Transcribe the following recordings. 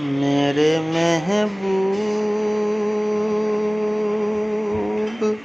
मेरे महबूब,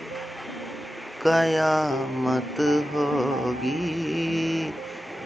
कयामत होगी।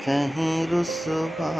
कहीं रुसवा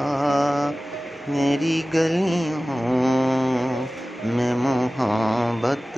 मेरी गलियों में मोहब्बत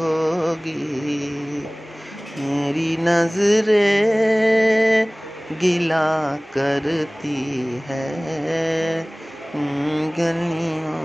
होगी। मेरी नज़रें गिला करती है। गलियों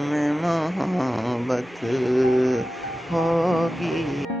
में मोहब्बत होगी।